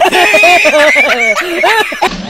Ha ha ha!